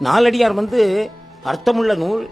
நாலடியார் வந்து அர்த்தமுள்ள நூல்.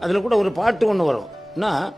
அதில் கூட ஒரு பாட்டு ஒன்று வரும். என்ன?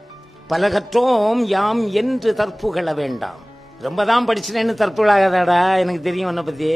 பல கற்றோம் யாம் என்று தற்புகழ வேண்டாம். ரொம்ப தான் படிச்சினேன்னு தற்புகழாகாதாடா எனக்கு தெரியும் என்னை பற்றி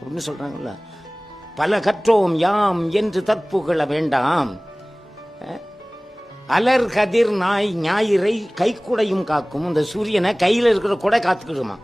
அப்படின்னு சொல்கிறாங்கல்ல பல கற்றோம் யாம் என்று தற்புகழ வேண்டாம். அலர் கதிர் நாய் ஞாயிறை கைக்குடையும் காக்கும். இந்த சூரியனை கையில் இருக்கிற கூட காத்துக்கிடுமா?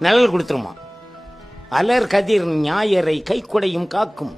நிழல் கொடுத்துருமா? அலர் கதிர் ஞாயிறை கைக்குடையும் காக்கும்.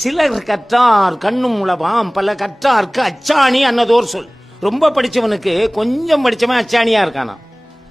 சிலர் கற்றார் கண்ணும் உளவாம் பல கற்றார்க்கு அச்சாணி அன்னதோர் சொல். ரொம்ப படிச்சவனுக்கு கொஞ்சம் படிச்சவன் அச்சாணியா இருக்கானா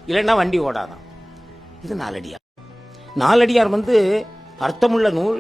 இல்லைன்னா வண்டி ஓடாதான் இது நாலடியார். நாலடியார் வந்து அர்த்தமுள்ள நூல்.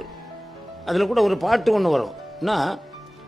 அதில் கூட ஒரு பாட்டு ஒன்று வரும். என்ன?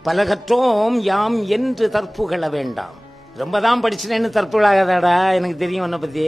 பல கற்றோம் யாம் என்று தற்புகழ வேண்டாம். ரொம்ப தான் படிச்சினேன்னு தற்புகழாகாதாடா எனக்கு தெரியும் என்னை பற்றி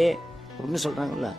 அப்படின்னு சொல்கிறாங்கல்ல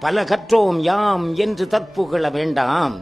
பல கற்றோம் யாம் என்று தற்புகழ வேண்டாம்.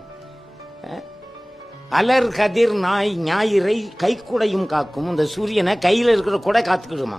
அலர் கதிர் நாய் ஞாயிறை கைக்குடையும் காக்கும். இந்த சூரியனை கையில் இருக்கிற கூட காத்துக்கிடுமா?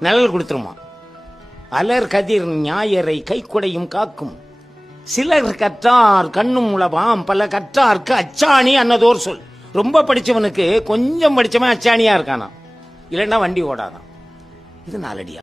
நிழல் கொடுத்துருமா? அலர் கதிர் ஞாயிறை கைக்குடையும் காக்கும். சிலர் கற்றார் கண்ணும் உளவாம் பல கற்றார்க்கு அச்சாணி அன்னதோர் சொல். ரொம்ப படிச்சவனுக்கு கொஞ்சம் படிச்சவன் அச்சாணியா இருக்கானா இல்லைன்னா வண்டி ஓடாதான் இது நாலடியா?